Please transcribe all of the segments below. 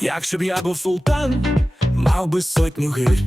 Якщо б я був султан, мав би сотню гир,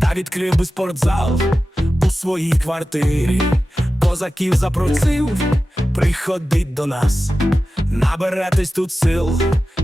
та відкрив би спортзал у своїй квартирі. Козаків запросив, приходить до нас, наберетесь тут сил,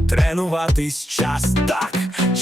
тренуватись час. Так,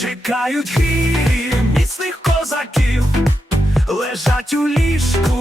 чекають гірі міцних козаків, лежать у ліжку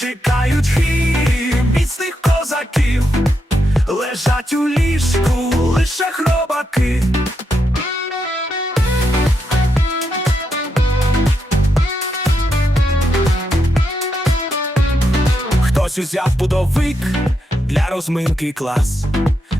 чекають гірі міцних козаків. Лежать у ліжку лише хробаки. Хтось узяв пудовик для розминки клас.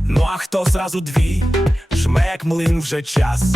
Ну а хто зразу дві, жме як млин вже час.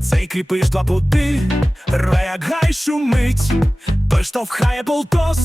Цей кріпиш два пути, рве як гай шумить, штовхає болтос,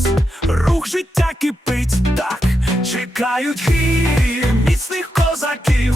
рух життя кипить. Так, чекають хірі міцних козаків,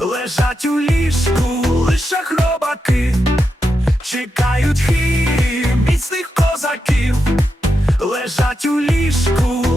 лежать у ліжку лише хробаки, чекають хірі міцних козаків. Лежать у ліжку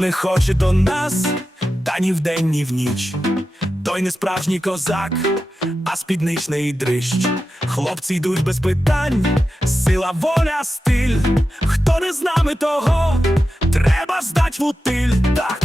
Не хоче до нас, та ні вдень, ні в ніч. Той не справжній козак, а спідничний дрищ. Хлопці йдуть без питань, сила, воля, стиль. Хто не з нами того, треба здать в утиль. Так,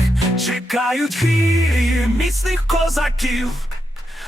чекають хвірі міцних козаків,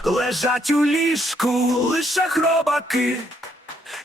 лежать у ліжку лише хробаки.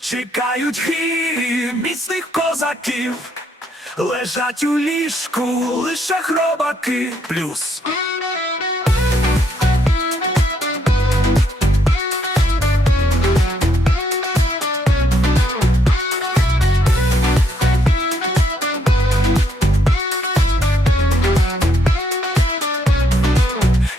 Чекають хвірі міцних козаків лежать у ліжку, лише хробаки плюс.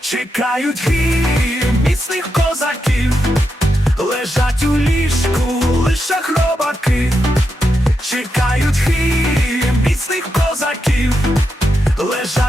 Чекають гір.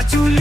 tous